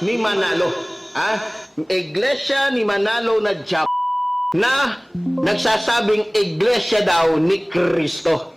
ni Manalo. Ah, iglesia ni Manalo na Jap na nagsasabing iglesia daw ni Kristo.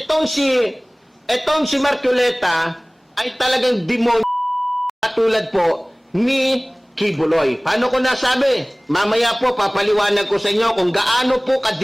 Itong si itong si Marculeta ay talagang demonyo katulad po ni Kibuloy. Paano ko nasabi? Mamaya po papaliwanag ko sa inyo kung gaano po ka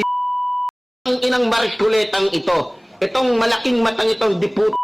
ang inang Marculetang ito. Itong malaking matang itong diputo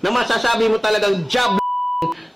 na masasabi mo talagang job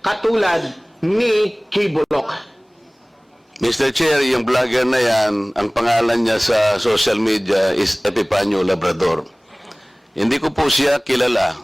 katulad ni Kibulok. Mr. Chair, yung vlogger na yan, ang pangalan niya sa social media is Epipanyo Labrador. Hindi ko po siya kilala.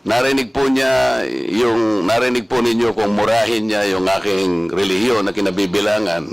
Narinig po niya yung narinig po ninyo kung murahin niya yung aking relihiyon na kinabibilangan.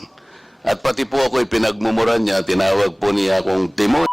At pati po ako pinagmumura niya, tinawag po niya akong Timo.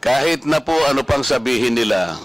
Kahit na po ano pang sabihin nila,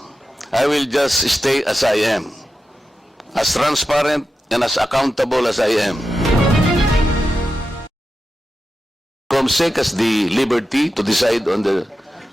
I will just stay as I am. As transparent and as accountable as I am. COMSEC has the liberty to decide on the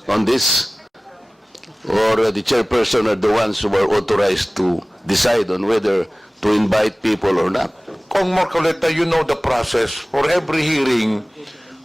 on this, or the chairperson are the ones who are authorized to decide on whether to invite people or not. Kong Marcoleta, you know the process. For every hearing,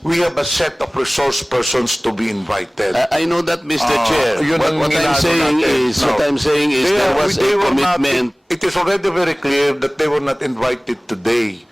we have a set of resource persons to be invited. I, I know that, Mr. Ah, Chair. yun What, what I'm saying natin. is, what No. I'm saying is, They there was they a were not- commitment. it is already very clear that they were not invited today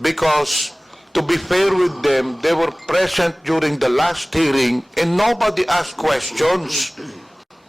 because to be fair with them, they were present during the last hearing and nobody asked questions.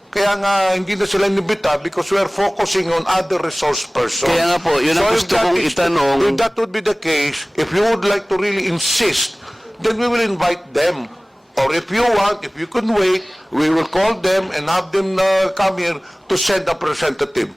Kaya nga, hindi na sila inibita because we are focusing on other resource persons. Kaya nga po, yun ang if gusto kong itanong. If that would be the case, if you would like to really insist, then we will invite them. Or if you want, if you can wait, we will call them and have them uh, come here to send a representative.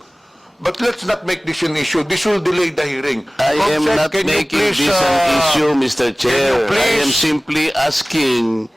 But let's not make this an issue. This will delay the hearing. I am Comsec, not can you making please, this an uh, issue, Mr. Chair. I please- am simply asking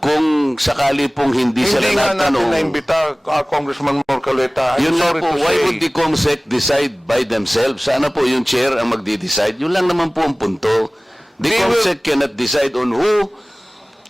kung sakali pong hindi, Hindi sila nga natin natanong. na-imbita, uh, Congressman Morcaleta. I'm Yun sorry po, to why say. would the COMSEC decide by themselves? Sana po yung chair ang magdi-decide. Yun lang naman po ang punto. The They will- COMSEC cannot decide on who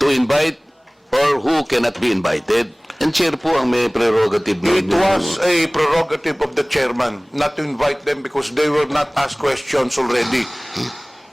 to invite or who cannot be invited. And chair po ang may prerogative It nun. was a prerogative of the chairman not to invite them because they were not asked questions already.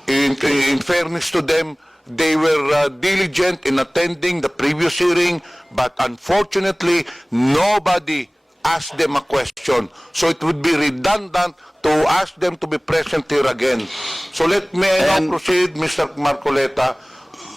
In, in fairness to them, they were uh, diligent in attending the previous hearing, but unfortunately, nobody asked them a question. So it would be redundant to ask them to be present here again. So let me And- now proceed, Mr. Marcoleta,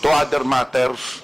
to other matters.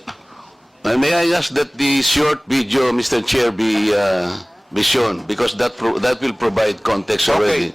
Uh, may I ask that the short video, Mr. Chair, be, uh, be shown because that, that will provide context already. Okay.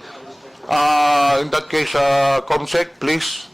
Uh, in that case, uh, Comsec, please.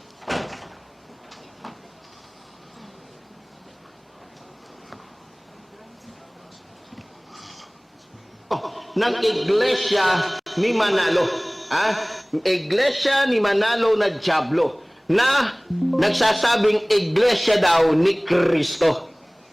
Ng iglesia ni Manalo. Ah, iglesia ni Manalo na Diablo na nagsasabing iglesia daw ni Kristo.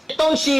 Itong si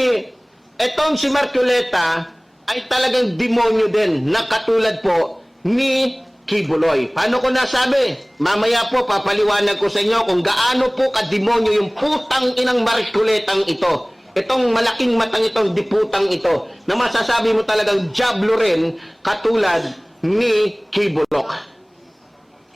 itong si Marculeta ay talagang demonyo din na katulad po ni Kibuloy. Paano ko nasabi? Mamaya po papaliwanag ko sa inyo kung gaano po kademonyo yung putang inang Marculetang ito. Itong malaking matang itong diputang ito na masasabi mo talagang jablo rin katulad ni Kibulok.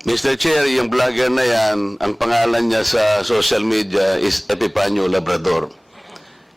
Mr. Chair, yung vlogger na yan, ang pangalan niya sa social media is Epipanyo Labrador.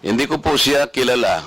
Hindi ko po siya kilala.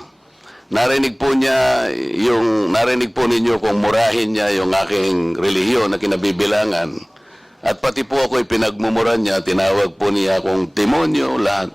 Narinig po niya yung narinig po ninyo kung murahin niya yung aking relihiyon na kinabibilangan. At pati po ako pinagmumura niya, tinawag po niya akong demonyo, lahat.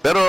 Pero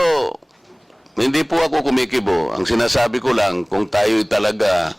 hindi po ako kumikibo. Ang sinasabi ko lang, kung tayo talaga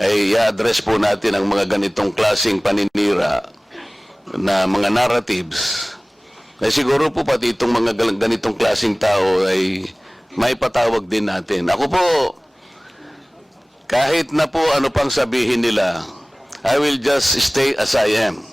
ay i-address po natin ang mga ganitong klaseng paninira na mga narratives, ay siguro po pati itong mga ganitong klaseng tao ay may patawag din natin. Ako po, kahit na po ano pang sabihin nila, I will just stay as I am.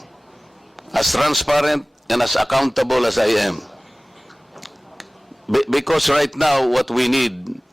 As transparent and as accountable as I am. Be- because right now, what we need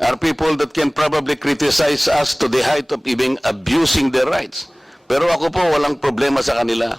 are people that can probably criticize us to the height of even abusing their rights. Pero ako po, walang problema sa kanila.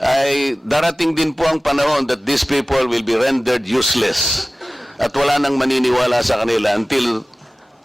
Ay darating din po ang panahon that these people will be rendered useless at wala nang maniniwala sa kanila until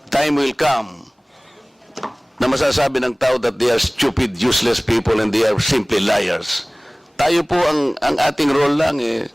time will come na masasabi ng tao that they are stupid, useless people and they are simply liars. Tayo po ang ang ating role lang eh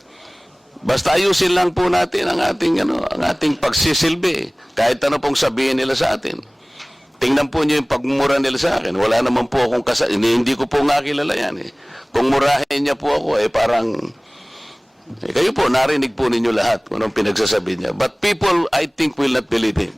Basta ayusin lang po natin ang ating ano, ang ating pagsisilbi. Kahit ano pong sabihin nila sa atin. Tingnan po niyo yung pagmumura nila sa akin. Wala naman po akong kasa hindi ko po nga kilala yan eh. Kung murahin niya po ako eh parang eh, kayo po narinig po ninyo lahat kung anong pinagsasabi niya. But people I think will not believe him.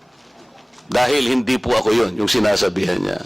Dahil hindi po ako yon yung sinasabihan niya.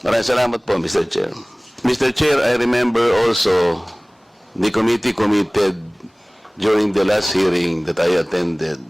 Maraming salamat po, Mr. Chair. Mr. Chair, I remember also the committee committed during the last hearing that I attended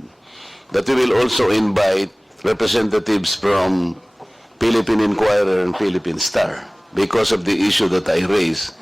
that we will also invite representatives from Philippine Inquirer and Philippine Star because of the issue that I raised.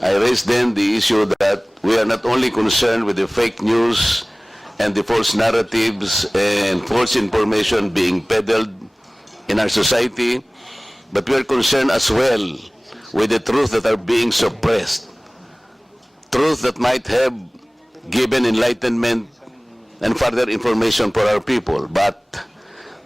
I raised then the issue that we are not only concerned with the fake news and the false narratives and false information being peddled in our society, but we are concerned as well with the truth that are being suppressed. Truth that might have given enlightenment and further information for our people, but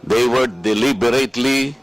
they were deliberately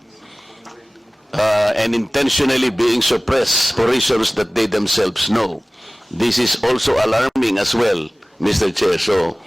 uh, and intentionally being suppressed for reasons that they themselves know. This is also alarming as well, Mr. Chair. So,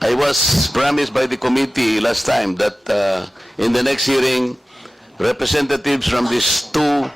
I was promised by the committee last time that uh, in the next hearing, representatives from these two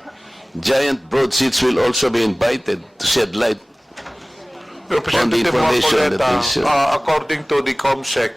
giant broadsheets will also be invited to shed light Representative Marcoleta, uh, according to the COMSEC,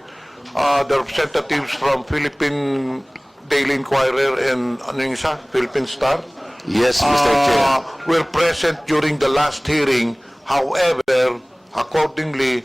uh, the representatives from Philippine Daily Inquirer and ano yung isa? Philippine Star? Yes, Mr. Chair. uh, were present during the last hearing. However, accordingly,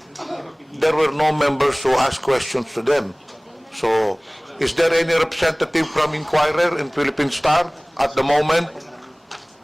there were no members to ask questions to them. So, is there any representative from Inquirer and Philippine Star at the moment?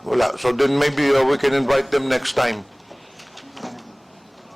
Wala. So then maybe uh, we can invite them next time.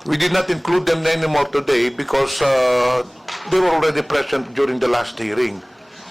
We did not include them anymore today because uh, they were already present during the last hearing.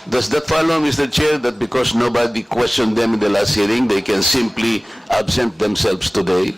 Does that follow, Mr. Chair, that because nobody questioned them in the last hearing, they can simply absent themselves today?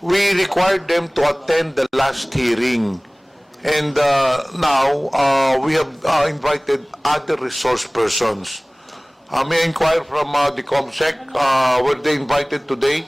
we required them to attend the last hearing. And uh, now, uh, we have uh, invited other resource persons. Uh, May I inquire from uh, the COMSEC, uh, were they invited today?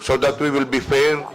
So that we will be fair?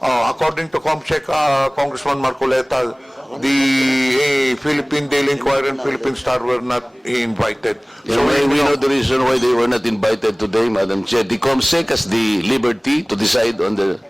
Uh, According to COMSEC, uh, Congressman Marcoleta, the eh, Philippine Daily Inquirer and Philippine Star were not invited. So may we know the reason why they were not invited today, Madam Chair? The COMSEC has the liberty to decide on the,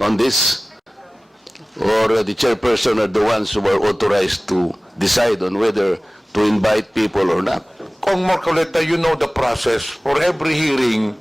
on this? Or uh, the chairperson are the ones who are authorized to decide on whether to invite people or not? Kong Marcoleta, you know the process. For every hearing,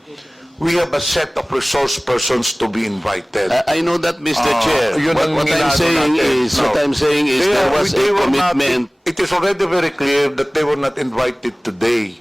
we have a set of resource persons to be invited. I, I know that, Mr. Ah, Chair. yun What, what I'm saying natin. is, what No. I'm saying is They there was they a were not- commitment. It is already very clear that they were not invited today.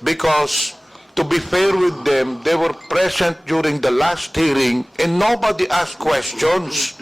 Because, to be fair with them, they were present during the last hearing and nobody asked questions.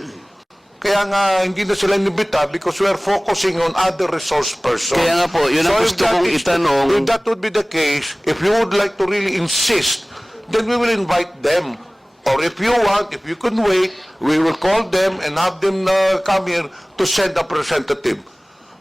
Kaya nga, hindi na sila inibita because we are focusing on other resource persons. Kaya nga po, yun ang if gusto kong itanong. If that would be the case, if you would like to really insist, then we will invite them. Or if you want, if you can wait, we will call them and have them uh, come here to send a representative.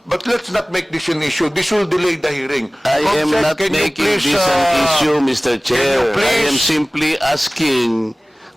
But let's not make this an issue. This will delay the hearing. I am Comsec, not can making please, this an uh, issue, Mr. Chair. I am simply asking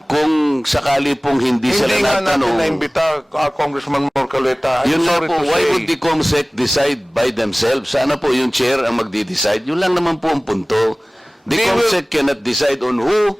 kung sakali pong hindi sila Hindi nga natin natanong. na-imbita, uh, Congressman Morcaleta. I'm Yun sorry po, to why say. would the COMSEC decide by themselves? Sana po yung chair ang magdi-decide. Yun lang naman po ang punto. The They will- COMSEC cannot decide on who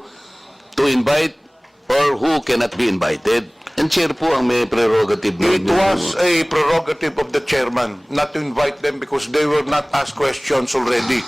to invite or who cannot be invited. And chair po ang may prerogative It nun. was a prerogative of the chairman not to invite them because they were not asked questions already.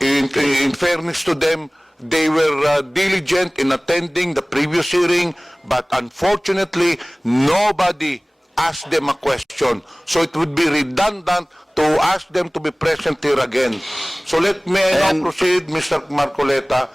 In, in fairness to them, they were uh, diligent in attending the previous hearing, but unfortunately, nobody asked them a question. So it would be redundant to ask them to be present here again. So let me And- now proceed, Mr. Marcoleta,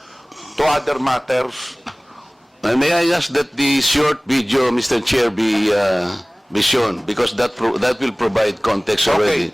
to other matters. Uh, may I ask that the short video, Mr. Chair, be, uh, be shown because that, that will provide context already. Okay.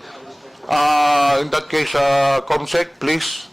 Uh, in that case, uh, Comsec, please.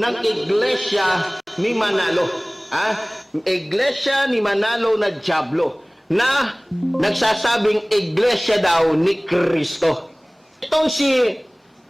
Ng Iglesia ni Manalo. Ah, iglesia ni Manalo na Diablo na nagsasabing iglesia daw ni Kristo. Itong si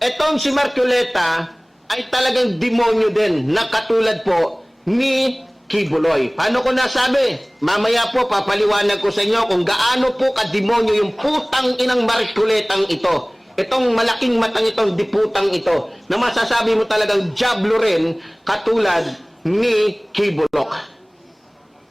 itong si Marcoleta ay talagang demonyo din na katulad po ni Kibuloy. Paano ko nasabi? Mamaya po papaliwanag ko sa inyo kung gaano po kademonyo yung putang inang Marcoletang ito. Itong malaking matang itong diputang ito na masasabi mo talagang jablo rin katulad ni Kibulok.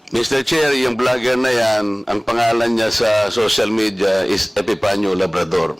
Mr. Chair, yung vlogger na yan, ang pangalan niya sa social media is Epipanyo Labrador.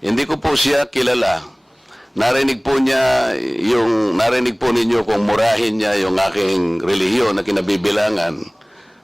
Hindi ko po siya kilala. Narinig po niya yung narinig po ninyo kung murahin niya yung aking relihiyon na kinabibilangan.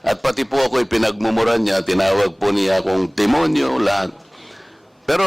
At pati po ako pinagmumura niya, tinawag po niya akong demonyo, lahat. Pero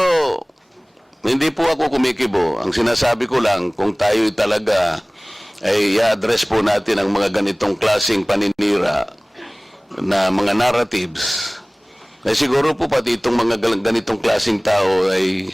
hindi po ako kumikibo. Ang sinasabi ko lang, kung tayo talaga ay i-address po natin ang mga ganitong klaseng paninira na mga narratives, ay siguro po pati itong mga ganitong klaseng tao ay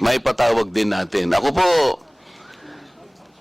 may patawag din natin. Ako po,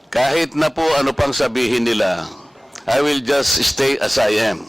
kahit na po ano pang sabihin nila, I will just stay as I am.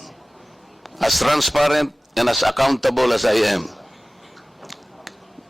As transparent and as accountable as I am.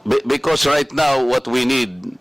Be- because right now, what we need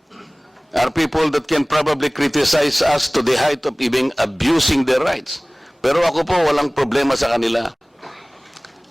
are people that can probably criticize us to the height of even abusing their rights. Pero ako po, walang problema sa kanila.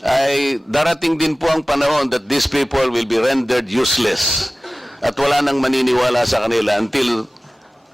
Ay darating din po ang panahon that these people will be rendered useless at wala nang maniniwala sa kanila until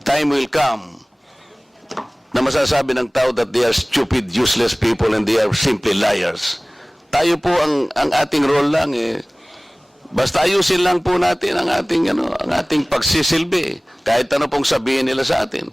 time will come na masasabi ng tao that they are stupid, useless people and they are simply liars. Tayo po ang ang ating role lang eh Basta ayusin lang po natin ang ating ano, ang ating pagsisilbi. Kahit ano pong sabihin nila sa atin.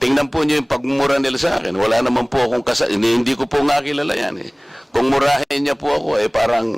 Tingnan po niyo yung pagmumura nila sa akin. Wala naman po akong kasa hindi, hindi ko po nga kilala yan eh. Kung murahin niya po ako eh parang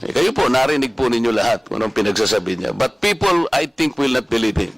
eh, kayo po narinig po ninyo lahat kung anong pinagsasabi niya. But people I think will not believe him.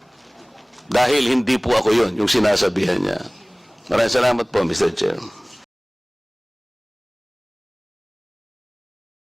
Dahil hindi po ako yon yung sinasabihan niya. Maraming salamat po Mr. Chair.